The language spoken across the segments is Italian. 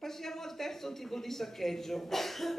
Passiamo al terzo tipo di saccheggio.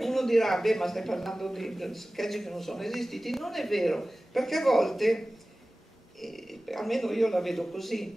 Uno dirà, beh, ma stai parlando di saccheggi che non sono esistiti. Non è vero, perché a volte, eh, almeno io la vedo così,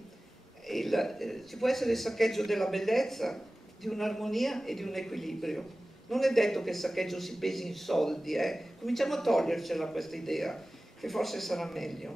il, eh, ci può essere il saccheggio della bellezza, di un'armonia e di un equilibrio. Non è detto che il saccheggio si pesi in soldi, eh? cominciamo a togliercela questa idea, che forse sarà meglio.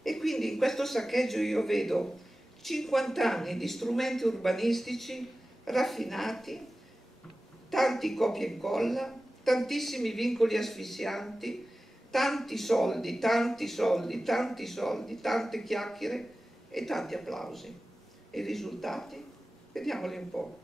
E quindi in questo saccheggio io vedo 50 anni di strumenti urbanistici raffinati, tanti copia e incolla, tantissimi vincoli asfissianti, tanti soldi, tanti soldi, tanti soldi, tante chiacchiere e tanti applausi. E i risultati? Vediamoli un po'.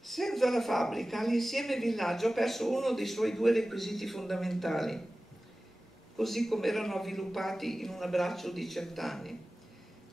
Senza la fabbrica, l'insieme villaggio ha perso uno dei suoi due requisiti fondamentali, così come erano avviluppati in un abbraccio di cent'anni.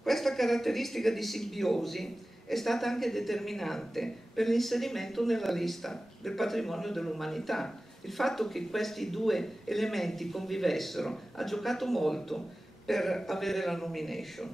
Questa caratteristica di simbiosi è stata anche determinante per l'inserimento nella lista del patrimonio dell'umanità. Il fatto che questi due elementi convivessero ha giocato molto per avere la nomination.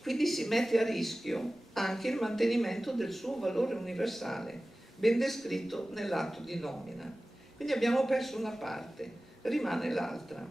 Quindi si mette a rischio anche il mantenimento del suo valore universale, ben descritto nell'atto di nomina. Quindi abbiamo perso una parte, rimane l'altra.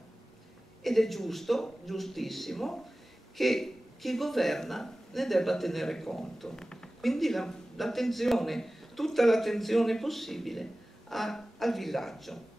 Ed è giusto, giustissimo, che chi governa ne debba tenere conto. Quindi l'attenzione, tutta l'attenzione possibile a, al villaggio.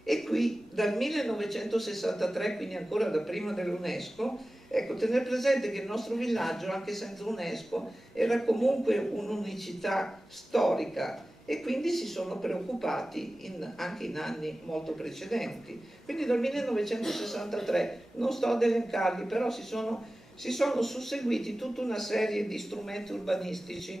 E qui dal 1963, quindi ancora da prima dell'UNESCO, ecco, tenere presente che il nostro villaggio, anche senza UNESCO, era comunque un'unicità storica e quindi si sono preoccupati in, anche in anni molto precedenti. Quindi dal 1963, non sto ad elencarli, però si sono si sono susseguiti tutta una serie di strumenti urbanistici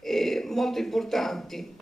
eh, molto importanti.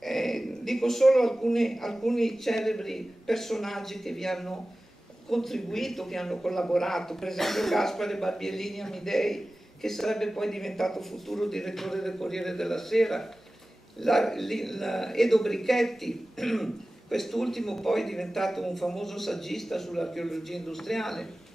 Eh, dico solo alcuni, alcuni celebri personaggi che vi hanno contribuito, che hanno collaborato, per esempio Gaspare Barbiellini Amidei, che sarebbe poi diventato futuro direttore del Corriere della Sera, la, la, Edo Brichetti, quest'ultimo poi diventato un famoso saggista sull'archeologia industriale,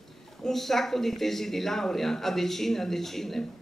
un sacco di tesi di laurea, a decine a decine.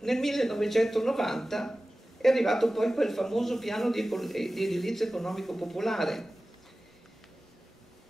Nel 1990 è arrivato poi quel famoso piano di, di edilizia economico popolare.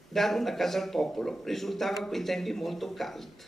Dare una casa al popolo risultava a quei tempi molto cult,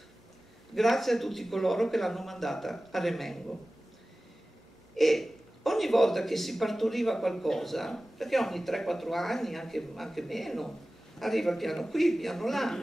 grazie a tutti coloro che l'hanno mandata a Remengo. E ogni volta che si partoriva qualcosa, perché ogni 3-4 anni, anche, anche meno, arriva il piano qui, il piano là,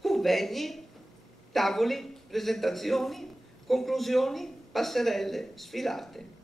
convegni, tavoli, presentazioni, conclusioni, passerelle, sfilate.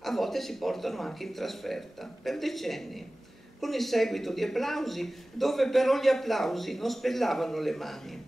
A volte si portano anche in trasferta, per decenni, con il seguito di applausi, dove però gli applausi non spellavano le mani.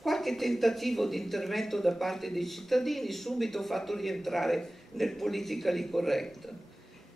Qualche tentativo di intervento da parte dei cittadini subito fatto rientrare nel politically correct.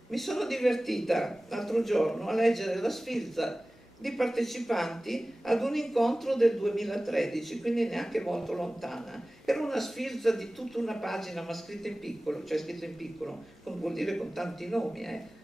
Mi sono divertita l'altro giorno a leggere la sfilza di partecipanti ad un incontro del 2013, quindi neanche molto lontana. Era una sfilza di tutta una pagina, ma scritta in piccolo, cioè scritta in piccolo, vuol dire con tanti nomi, eh?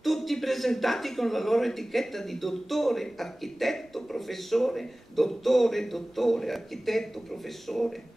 tutti presentati con la loro etichetta di dottore, architetto, professore, dottore, dottore, architetto, professore.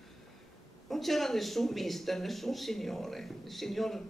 Non c'era nessun mister, nessun signore, il signor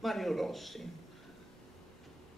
Mario Rossi.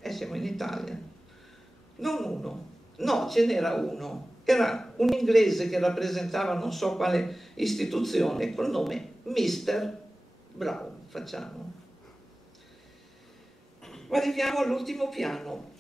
E eh, siamo in Italia non uno, no, ce n'era uno, era un inglese che rappresentava non so quale istituzione col nome Mr. Brown, facciamo. Arriviamo all'ultimo piano,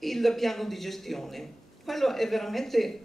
il piano di gestione. Quello veramente,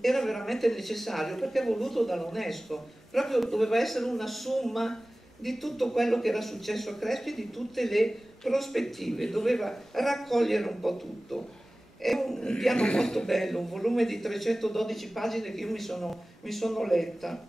era veramente necessario perché è voluto dall'UNESCO, proprio doveva essere una somma di tutto quello che era successo a Crespi e di tutte le prospettive, doveva raccogliere un po' tutto. È un, piano molto bello, un volume di 312 pagine che io mi sono, mi sono letta.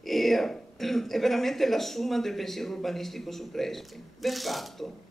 E, eh, è veramente la summa del pensiero urbanistico su Crespi. Ben fatto.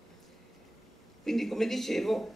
Quindi, come dicevo,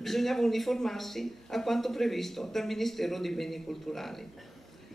bisognava uniformarsi a quanto previsto dal Ministero dei Beni Culturali.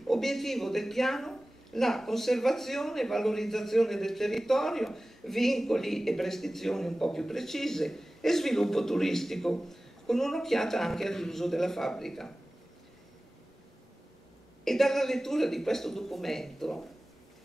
Obiettivo del piano la conservazione e valorizzazione del territorio, vincoli e prescrizioni un po' più precise e sviluppo turistico, con un'occhiata anche all'uso della fabbrica. E dalla lettura di questo documento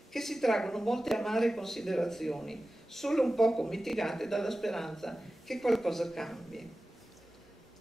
che si traggono molte amare considerazioni, solo un poco mitigate dalla speranza che qualcosa cambi.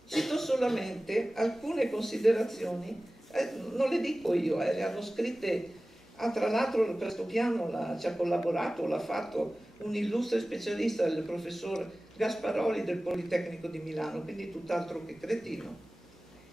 Cito solamente alcune considerazioni, eh, non le dico io, eh, le hanno scritte, ah, tra l'altro per questo piano la, ci ha collaborato, l'ha fatto un illustre specialista, il professor Gasparoli del Politecnico di Milano, quindi tutt'altro che cretino.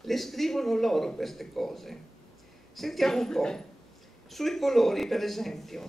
Le scrivono loro queste cose. Sentiamo un po'. Sui colori, per esempio.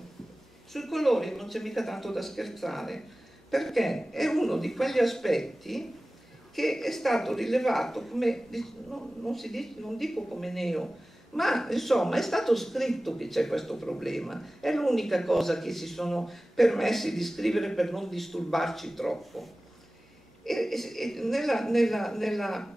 Sui colori non c'è mica tanto da scherzare, perché è uno di quegli aspetti che è stato rilevato come, non, non, dice, non dico come neo, ma insomma è stato scritto che c'è questo problema, è l'unica cosa che si sono permessi di scrivere per non disturbarci troppo. E, e nella, nella, nella,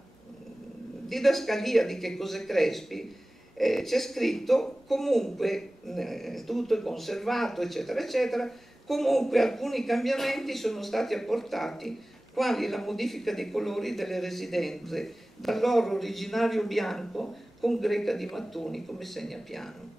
didascalia di che cos'è Crespi eh, c'è scritto comunque eh, tutto è conservato eccetera eccetera, comunque alcuni cambiamenti sono stati apportati quali la modifica dei colori delle residenze, dall'oro originario bianco con greca di mattoni come segna piano.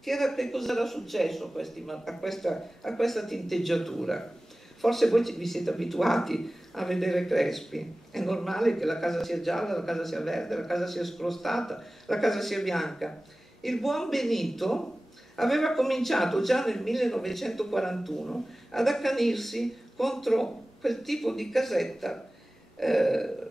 Che, era, che cosa era successo a, questi, a, questa, a questa tinteggiatura? Forse voi vi siete abituati a vedere Crespi, è normale che la casa sia gialla, la casa sia verde, la casa sia scrostata, la casa sia bianca. Il buon Benito aveva cominciato già nel 1941 ad accanirsi contro quel tipo di casetta eh,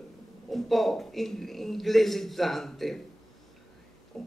un po' inglesizzante,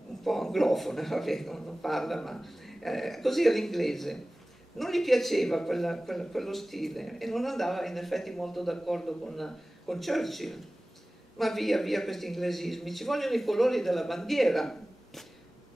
un po' anglofona, vabbè, non parla, ma eh, così all'inglese. Non gli piaceva quella, quella, quello stile e non andava in effetti molto d'accordo con, con Churchill. Ma via, via questi inglesismi, ci vogliono i colori della bandiera,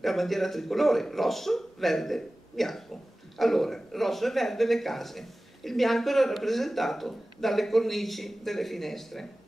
la bandiera tricolore, rosso, verde, bianco. Allora, rosso e verde le case, il bianco era rappresentato dalle cornici delle finestre.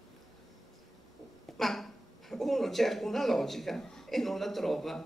Ma uno cerca una logica e non la trova,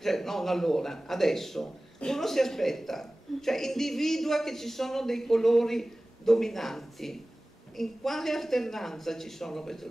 cioè non allora, adesso. Uno si aspetta, cioè individua che ci sono dei colori dominanti. In quale alternanza ci sono questi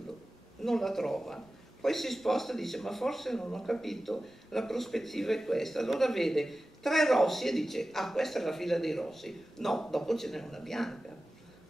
Non la trova. Poi si sposta e dice ma forse non ho capito, la prospettiva è questa. Allora vede tre rossi e dice, ah questa è la fila dei rossi, no, dopo ce n'è una bianca.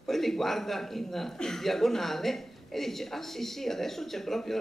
Poi li guarda in, in diagonale e dice, ah sì sì, adesso c'è proprio,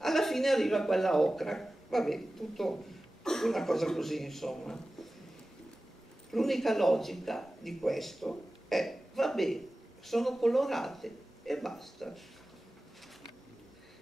alla fine arriva quella ocra, vabbè, tutto una cosa così insomma. L'unica logica di questo è, vabbè, sono colorate e basta.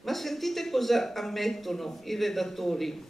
Ma sentite cosa ammettono i redattori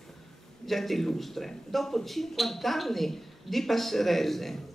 gente illustre, dopo 50 anni di passerelle,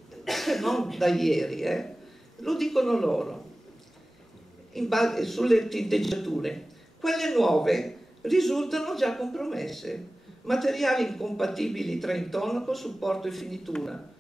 non da ieri, eh, lo dicono loro, sulle tinteggiature. Quelle nuove risultano già compromesse, materiali incompatibili tra intonaco, supporto e finitura.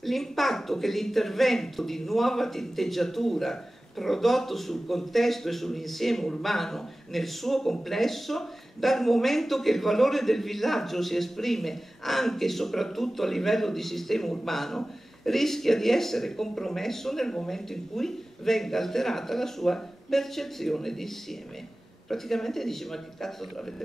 L'impatto che l'intervento di nuova tinteggiatura prodotto sul contesto e sull'insieme urbano nel suo complesso, dal momento che il valore del villaggio si esprime anche e soprattutto a livello di sistema urbano, rischia di essere compromesso nel momento in cui venga alterata la sua percezione d'insieme. Praticamente dice ma che cazzo l'avete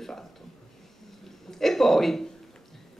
fatto? E poi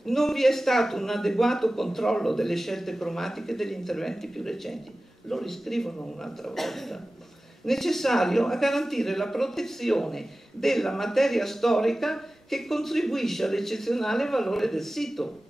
non vi è stato un adeguato controllo delle scelte cromatiche degli interventi più recenti. Lo riscrivono un'altra volta, necessario a garantire la protezione della materia storica che contribuisce all'eccezionale valore del sito,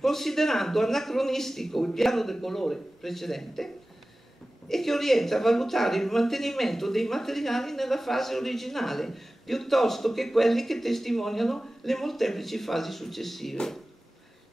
considerando anacronistico il piano del colore precedente e che orienta a valutare il mantenimento dei materiali nella fase originale, piuttosto che quelli che testimoniano le molteplici fasi successive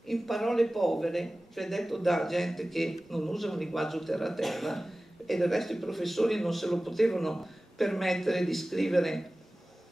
in parole povere, cioè detto da gente che non usa un linguaggio terra-terra, e del resto i professori non se lo potevano permettere di scrivere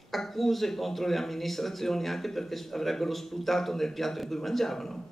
accuse contro le amministrazioni anche perché avrebbero sputato nel piatto in cui mangiavano.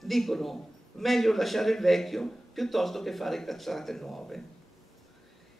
Dicono meglio lasciare il vecchio piuttosto che fare cazzate nuove.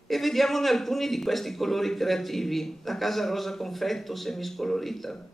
E vediamone alcuni di questi colori creativi. La casa rosa confetto semiscolorita,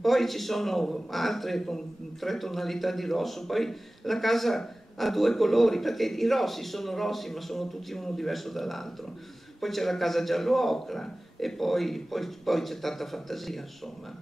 poi ci sono altre con tre tonalità di rosso, poi la casa ha due colori, perché i rossi sono rossi ma sono tutti uno diverso dall'altro. Poi c'è la casa giallo ocra e poi, poi, poi c'è tanta fantasia, insomma.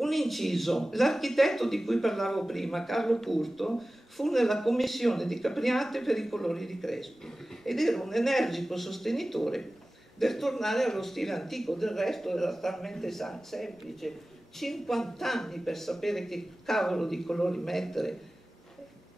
Un inciso, l'architetto di cui parlavo prima, Carlo Curto, fu nella commissione di Capriate per i colori di Crespi ed era un energico sostenitore del tornare allo stile antico, del resto era talmente semplice, 50 anni per sapere che cavolo di colori mettere,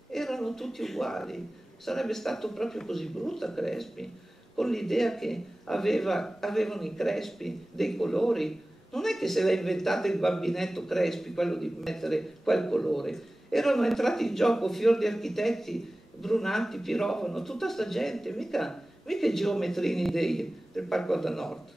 erano tutti uguali, sarebbe stato proprio così brutta Crespi, con l'idea che aveva, avevano i Crespi dei colori non è che se l'ha inventato il bambinetto Crespi, quello di mettere quel colore. Erano entrati in gioco fior di architetti, Brunati, Pirovano, tutta sta gente, mica, mica i geometrini dei, del Parco da Nord.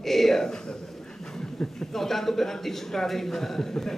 E, uh, no, tanto per anticipare il,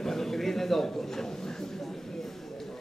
quello che viene dopo.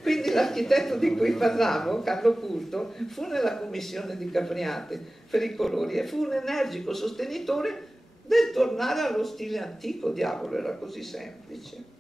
Quindi l'architetto di cui parlavo, Carlo Culto, fu nella commissione di Capriate per i colori e fu un energico sostenitore del tornare allo stile antico, diavolo, era così semplice.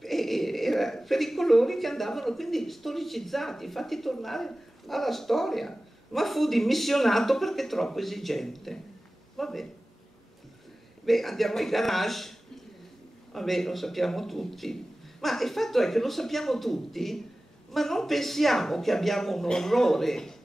E era per i colori che andavano quindi storicizzati, fatti tornare alla storia, ma fu dimissionato perché troppo esigente. Vabbè. Beh, andiamo ai garage, vabbè, lo sappiamo tutti, ma il fatto è che lo sappiamo tutti, ma non pensiamo che abbiamo un orrore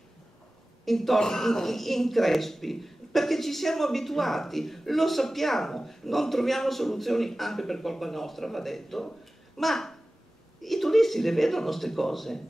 intorno, in, in Crespi, perché ci siamo abituati, lo sappiamo, non troviamo soluzioni anche per colpa nostra, va detto, ma i turisti le vedono queste cose.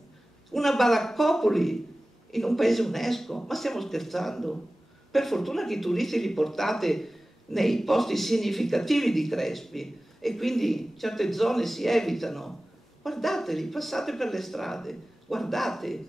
Una baraccopoli in un paese UNESCO, ma stiamo scherzando? Per fortuna che i turisti li portate nei posti significativi di Crespi e quindi certe zone si evitano. Guardateli, passate per le strade, guardate,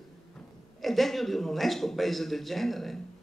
è degno di un UNESCO un paese del genere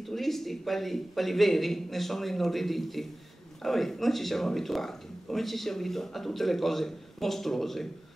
i turisti, quelli, quelli veri, ne sono inorriditi. Allora, noi ci siamo abituati, come ci siamo abituati a tutte le cose mostruose.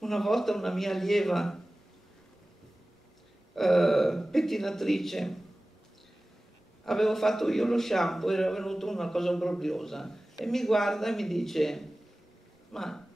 Una volta una mia allieva eh, pettinatrice avevo fatto io lo shampoo, era venuta una cosa obbrobriosa e mi guarda e mi dice ma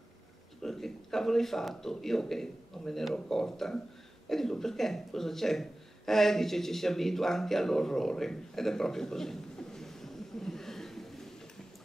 che cavolo hai fatto? Io che non me ne ero accorta e dico perché? Cosa c'è? Eh, dice, ci si abitua anche all'orrore, ed è proprio così.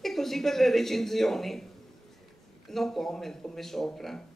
E così per le recensioni, no comment come sopra.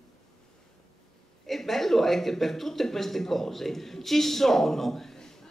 E bello è che per tutte queste cose ci sono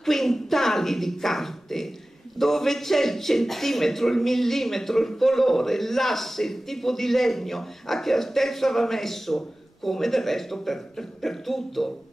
quintali di carte dove c'è il centimetro, il millimetro, il colore, l'asse, il tipo di legno, a che altezza va messo, come del resto per, per, per tutto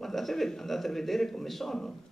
andate, andate a vedere come sono.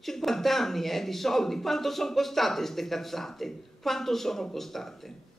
50 anni eh, di soldi, quanto sono costate queste cazzate? Quanto sono costate?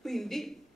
Quindi,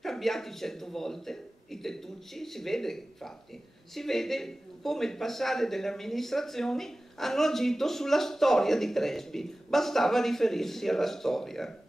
cambiati cento volte, i tettucci, si vede infatti, si vede come il passare delle amministrazioni hanno agito sulla storia di Crespi, bastava riferirsi alla storia.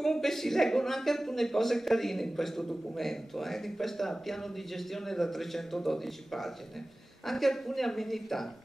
Comunque si leggono anche alcune cose carine in questo documento, eh, in questo piano di gestione da 312 pagine, anche alcune amenità.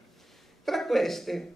Tra queste,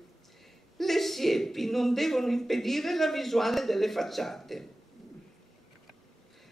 le siepi non devono impedire la visuale delle facciate.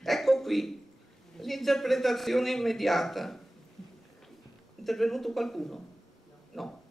Ecco qui l'interpretazione immediata. Intervenuto qualcuno? No.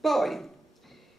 Poi,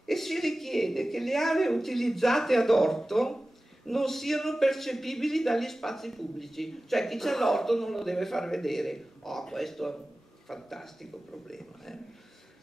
e si richiede che le aree utilizzate ad orto non siano percepibili dagli spazi pubblici. Cioè chi c'è l'orto non lo deve far vedere. Oh, questo è un fantastico problema. Eh?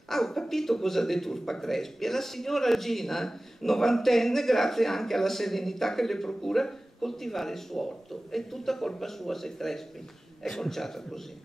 Ah, ho capito cosa deturpa Crespi. È la signora Gina, novantenne, grazie anche alla serenità che le procura, coltivare il suo orto. È tutta colpa sua se Crespi è conciata così.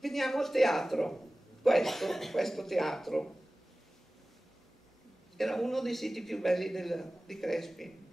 Veniamo al teatro. Questo, questo teatro era uno dei siti più belli del, di Crespi.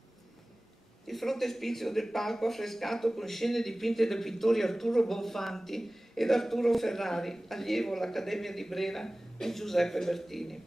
Il frontespizio del palco affrescato con scene dipinte da pittori Arturo Bonfanti ed Arturo Ferrari, allievo all'Accademia di Brera e Giuseppe Bertini.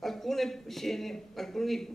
Alcune scene, alcune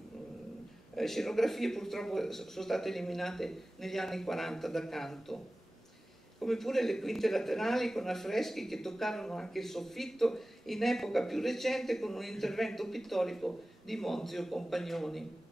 eh, scenografie purtroppo sono state eliminate negli anni 40 da canto, come pure le quinte laterali con affreschi che toccarono anche il soffitto in epoca più recente con un intervento pittorico di Monzio Compagnoni.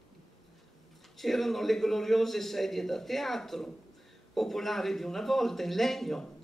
C'erano le gloriose sedie da teatro, popolari di una volta in legno,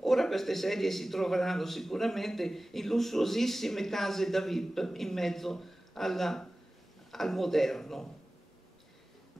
Ora queste sedie si troveranno sicuramente in lussuosissime case da VIP in mezzo alla, al moderno.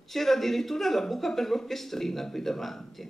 C'era addirittura la buca per l'orchestrina qui davanti,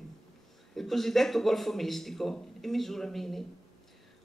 il cosiddetto golfo mistico in misura mini,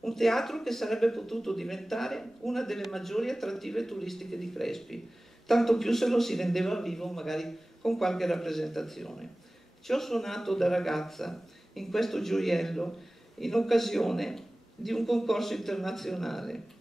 un teatro che sarebbe potuto diventare una delle maggiori attrattive turistiche di Crespi, tanto più se lo si rendeva vivo magari con qualche rappresentazione. Ci ho suonato da ragazza in questo gioiello in occasione di un concorso internazionale.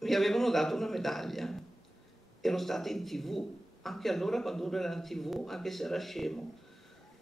Mi avevano dato una medaglia, ero stata in tv, anche allora quando era in tv, anche se era scemo,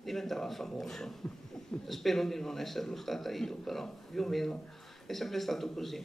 diventava famoso. Spero di non esserlo stata io, però più o meno è sempre stato così.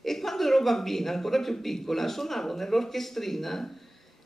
E quando ero bambina, ancora più piccola, suonavo nell'orchestrina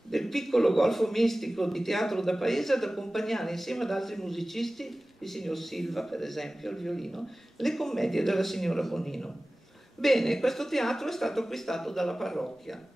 del piccolo golfo mistico di teatro da paese ad accompagnare insieme ad altri musicisti, il signor Silva per esempio, al violino, le commedie della signora Bonino. Bene, questo teatro è stato acquistato dalla parrocchia,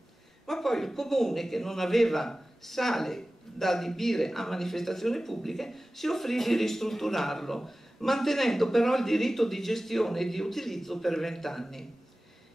ma poi il comune che non aveva sale da adibire a manifestazioni pubbliche si offrì di ristrutturarlo, mantenendo però il diritto di gestione e di utilizzo per vent'anni.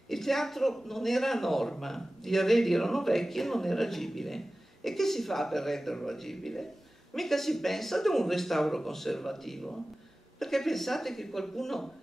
Il teatro non era norma, gli arredi erano vecchi e non era agibile. E che si fa per renderlo agibile? Mica si pensa ad un restauro conservativo, perché pensate che qualcuno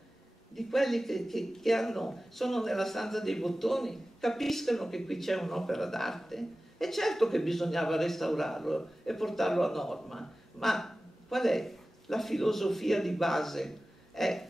di quelli che, che, che hanno, sono nella stanza dei bottoni capiscano che qui c'è un'opera d'arte? E certo che bisognava restaurarlo e portarlo a norma, ma qual è la filosofia di base? È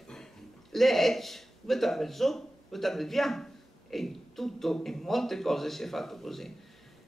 le edge, mettiamo il su, mettiamo il via, e in tutto, in molte cose si è fatto così.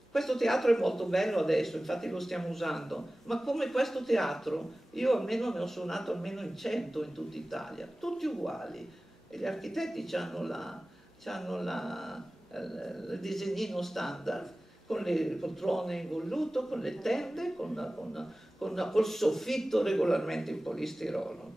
Questo teatro è molto bello adesso, infatti lo stiamo usando, ma come questo teatro io almeno ne ho suonato almeno in cento in tutta Italia, tutti uguali. E gli architetti hanno, la, hanno la, il disegnino standard, con le poltrone in volluto, con le tende, con, con, con, col soffitto regolarmente in polistirolo.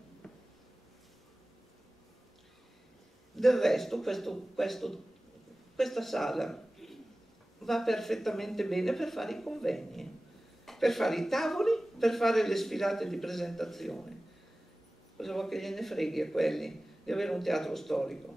Del resto questo, questo questa sala va perfettamente bene per fare i convegni, per fare i tavoli, per fare le sfilate di presentazione. Cosa vuoi che gliene freghi a quelli di avere un teatro storico?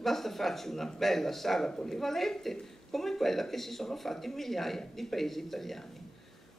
Basta farci una bella sala polivalente come quella che si sono fatti in migliaia di paesi italiani.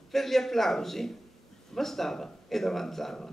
Per gli applausi bastava ed avanzava.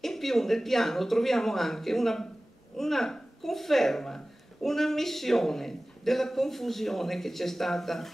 In più nel piano troviamo anche una, una conferma un'ammissione della confusione che c'è stata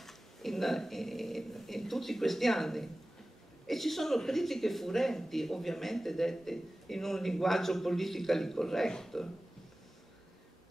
in, in, in, tutti questi anni. E ci sono critiche furenti, ovviamente dette in un linguaggio politically corretto.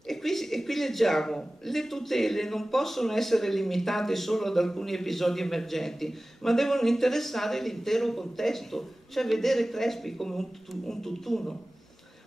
E qui, e qui leggiamo, le tutele non possono essere limitate solo ad alcuni episodi emergenti, ma devono interessare l'intero contesto, cioè vedere Crespi come un, un tutt'uno.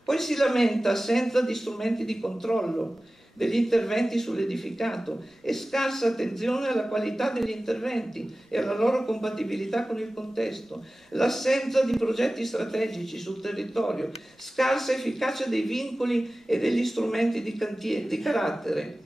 Poi si lamenta assenza di strumenti di controllo degli interventi sull'edificato e scarsa attenzione alla qualità degli interventi e alla loro compatibilità con il contesto, l'assenza di progetti strategici sul territorio, scarsa efficacia dei vincoli e degli strumenti di, cantiere, di carattere,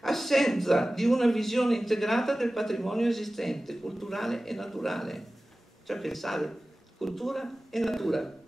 assenza di una visione integrata del patrimonio esistente, culturale e naturale. Cioè pensare cultura e natura.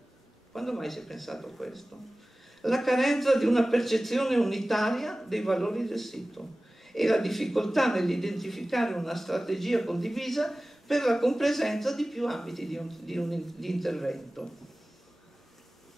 Quando mai si è pensato a questo? La carenza di una percezione unitaria dei valori del sito e la difficoltà nell'identificare una strategia condivisa per la compresenza di più ambiti di, un, di, un, di intervento.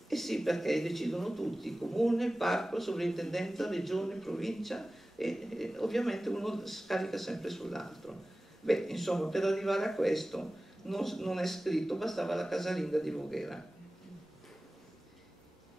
E sì, perché decidono tutti, comune, parco, sovrintendenza, regione, provincia e, e ovviamente uno scarica sempre sull'altro. Beh, insomma, per arrivare a questo non, non è scritto, bastava la casalinga di Voghera.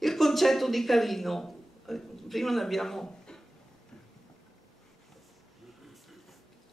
Il concetto di carino, prima ne abbiamo,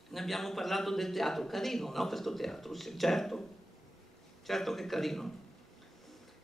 ne abbiamo parlato del teatro, carino, no? Questo teatro, sì, certo, certo che è carino,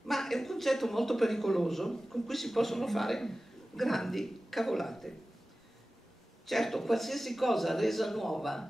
ma è un concetto molto pericoloso con cui si possono fare grandi cavolate. Certo, qualsiasi cosa resa nuova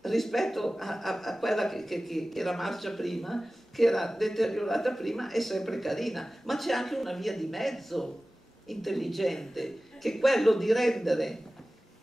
rispetto a, a, a quella che, che, che, era marcia prima, che era deteriorata prima, è sempre carina, ma c'è anche una via di mezzo intelligente, che è quello di rendere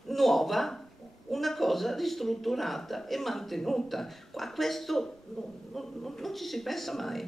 nuova una cosa ristrutturata e mantenuta. Qua questo non, non, non ci si pensa mai.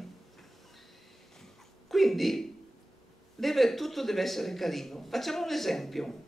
Quindi deve, tutto deve essere carino. Facciamo un esempio.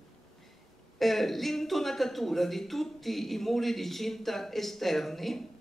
Eh, l'intonacatura di tutti i muri di cinta esterni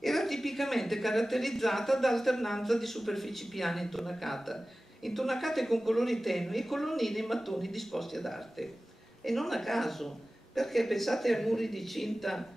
era tipicamente caratterizzata da alternanza di superfici piane intonacata, intonacate con colori tenui e colonnine in mattoni disposti ad arte. E non a caso, perché pensate ai muri di cinta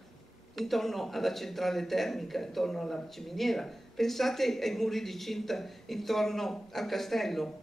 intorno alla centrale termica, intorno alla ciminiera, pensate ai muri di cinta intorno al castello.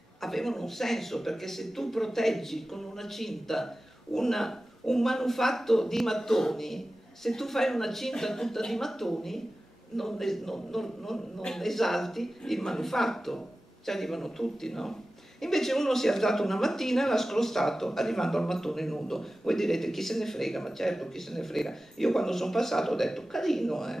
Avevano un senso perché se tu proteggi con una cinta una, un manufatto di mattoni, se tu fai una cinta tutta di mattoni, non, non, non, non esalti il manufatto, ci arrivano tutti, no? Invece uno si è alzato una mattina e l'ha scrostato arrivando al mattone nudo. Voi direte chi se ne frega, ma certo chi se ne frega. Io quando sono passato ho detto carino, eh,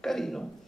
carino.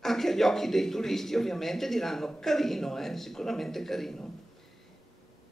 Anche agli occhi dei turisti ovviamente diranno carino, eh, sicuramente carino.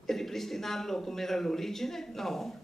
E ripristinarlo come era l'origine? No.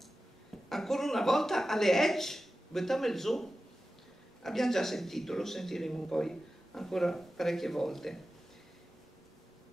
Ancora una volta alle Edge, Betamel Zoo. Abbiamo già sentito, lo sentiremo poi ancora parecchie volte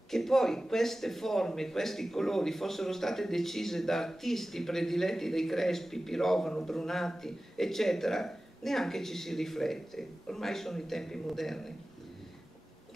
che poi queste forme, questi colori fossero state decise da artisti prediletti dei Crespi, Pirovano, Brunati, eccetera, neanche ci si riflette, ormai sono i tempi moderni.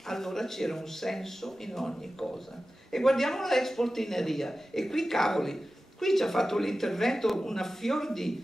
Allora c'era un senso in ogni cosa. E guardiamo l'exportineria, e qui cavoli, qui ci ha fatto l'intervento una fior di,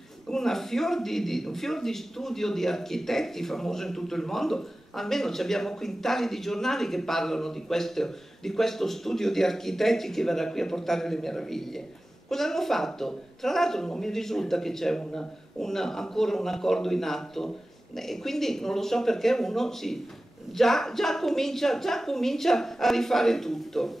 fior di, un fior di studio di architetti famoso in tutto il mondo, almeno abbiamo quintali di giornali che parlano di questo, di questo studio di architetti che verrà qui a portare le meraviglie. Cosa hanno fatto? Tra l'altro non mi risulta che c'è ancora un accordo in atto e quindi non lo so perché uno si, già, già, comincia, già comincia a rifare tutto.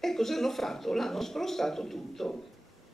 E cosa hanno fatto? L'hanno scrostato tutto.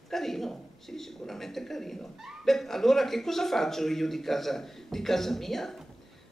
Carino, sì, sicuramente carino. Beh, allora che cosa faccio io di casa, di casa mia?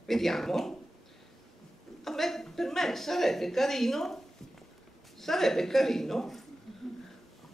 Vediamo. Me, per me sarebbe carino, sarebbe carino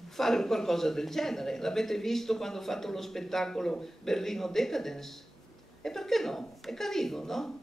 fare un qualcosa del genere. L'avete visto quando ho fatto lo spettacolo Berlino Decadence? E perché no? È carino, no?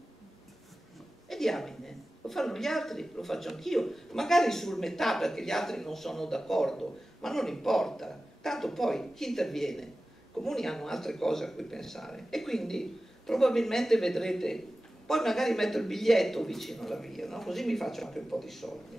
E diamine, lo fanno gli altri, lo faccio anch'io, magari sul metà perché gli altri non sono d'accordo, ma non importa, tanto poi chi interviene? I comuni hanno altre cose a cui pensare e quindi probabilmente vedrete poi magari metto il biglietto vicino alla via, no? così mi faccio anche un po' di soldi.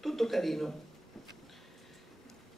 Tutto carino.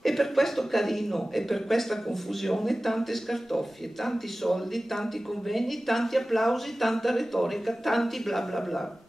E per questo carino e per questa confusione tante scartoffie, tanti soldi, tanti convegni, tanti applausi, tanta retorica, tanti bla bla bla.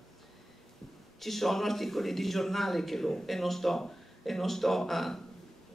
Ci sono articoli di giornale che lo, e non sto, e non sto a,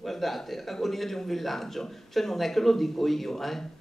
guardate, agonia di un villaggio, cioè non è che lo dico io, eh?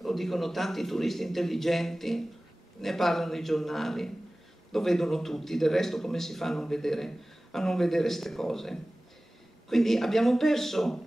lo dicono tanti turisti intelligenti, ne parlano i giornali, lo vedono tutti, del resto come si fa a non vedere, a non vedere queste cose. Quindi abbiamo perso,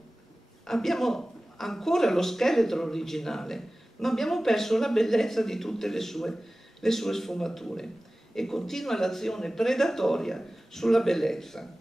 abbiamo ancora lo scheletro originale, ma abbiamo perso la bellezza di tutte le sue, le sue sfumature e continua l'azione predatoria sulla bellezza.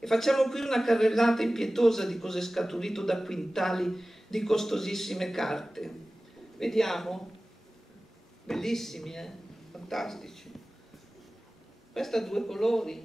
E facciamo qui una carrellata impietosa di cose scaturito da quintali di costosissime carte. Vediamo bellissimi, eh? fantastici. Questa ha due colori,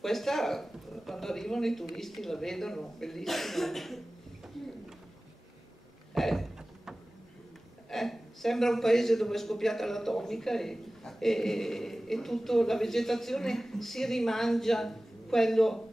questa quando arrivano i turisti la vedono, bellissima. Eh, eh, sembra un paese dove è scoppiata l'atomica e, e, e tutta la vegetazione si rimangia quello,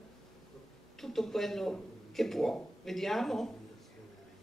tutto quello che può. Vediamo?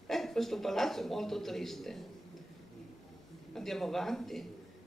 Eh, questo palazzo è molto triste andiamo avanti,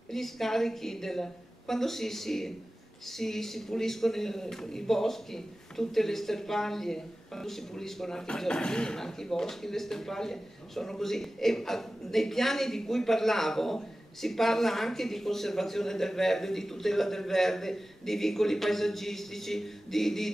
gli scarichi del, quando si, si, si, si puliscono i, i, boschi, tutte le sterpaglie, quando si puliscono anche i giardini, ma anche i boschi, le sterpaglie sono così. E a, nei piani di cui parlavo si parla anche di conservazione del verde, di tutela del verde, di vincoli paesaggistici, di, di,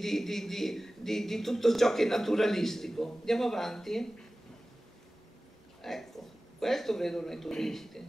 di, di tutto ciò che è naturalistico. Andiamo avanti? Ecco. Questo vedono i turisti.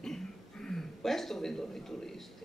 Questo vedono i turisti.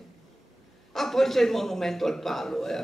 Ah, poi c'è il monumento al palo eh.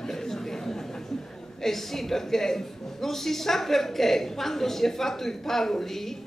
Eh sì, perché non si sa perché quando si è fatto il palo lì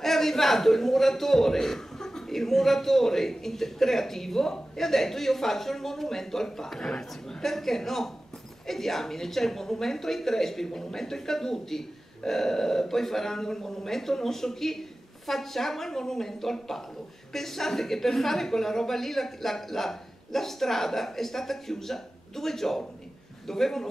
è arrivato il muratore, il muratore creativo e ha detto io faccio il monumento al palo. Perché no? E diamine, c'è il monumento ai Crespi, il monumento ai caduti, eh, poi faranno il monumento non so chi, facciamo il monumento al palo. Pensate che per fare quella roba lì la, la, la, la strada è stata chiusa due giorni, dovevano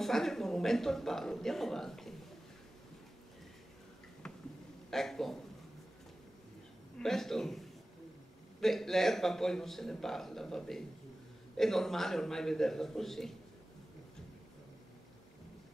fare il monumento al palo, andiamo avanti. Ecco, questo, beh, l'erba poi non se ne parla, va bene, è normale ormai vederla così.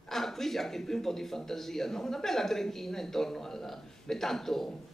Ah, qui anche qui un po' di fantasia, no? una bella grechina intorno alla... Beh, tanto...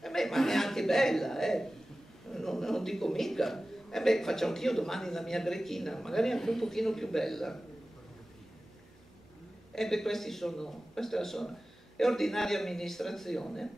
Eh beh, ma neanche bella, eh? Non, non dico mica. Eh beh, faccio anch'io domani la mia grechina, magari anche un pochino più bella. E beh, questi sono... Questa sono è ordinaria amministrazione.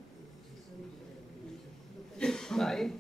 Vai.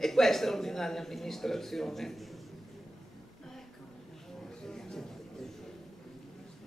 E questa è ordinaria amministrazione.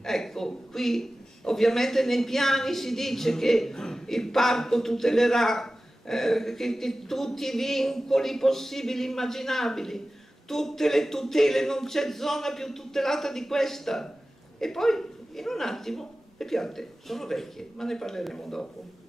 Ecco, qui ovviamente nei piani si dice che il parco tutelerà eh, che tutti i vincoli possibili, immaginabili, tutte le tutele, non c'è zona più tutelata di questa. E poi in un attimo le piante sono vecchie, ma ne parleremo dopo.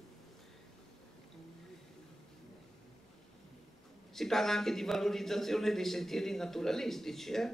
Si parla anche di valorizzazione dei sentieri naturalistici, eh?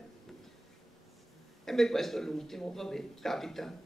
E beh, questo è l'ultimo, vabbè, capita,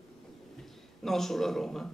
non solo a Roma.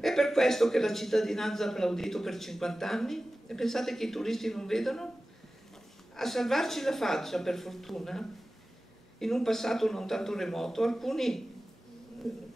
È per questo che la cittadinanza ha applaudito per 50 anni e pensate che i turisti non vedono? A salvarci la faccia, per fortuna, in un passato non tanto remoto, alcuni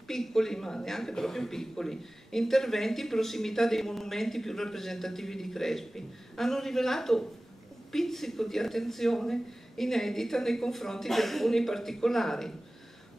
piccoli, ma neanche proprio piccoli, interventi in prossimità dei monumenti più rappresentativi di Crespi. Hanno rivelato un pizzico di attenzione inedita nei confronti di alcuni particolari,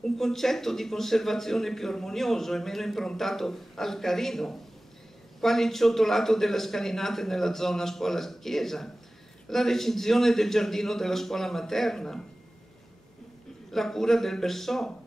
un concetto di conservazione più armonioso e meno improntato al carino, quale il ciottolato delle scalinate nella zona scuola-chiesa, la recinzione del giardino della scuola materna, la cura del Bersò,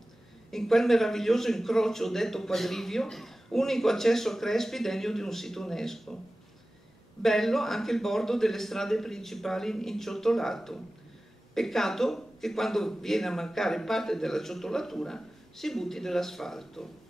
in quel meraviglioso incrocio detto quadrivio, unico accesso a Crespi degno di un sito UNESCO. Bello anche il bordo delle strade principali inciottolato, Peccato che quando viene a mancare parte della ciottolatura si butti dell'asfalto.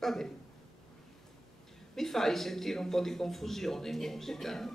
Vabbè. Mi fai sentire un po' di confusione in musica?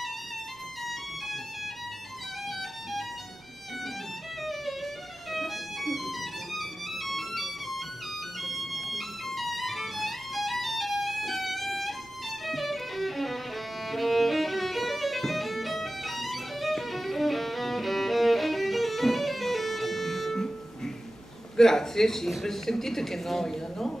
Sì, sentite che noia, no?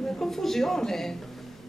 Una confusione.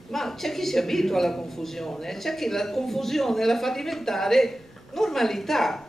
Ma c'è chi si abitua alla confusione, c'è chi la confusione la fa diventare normalità.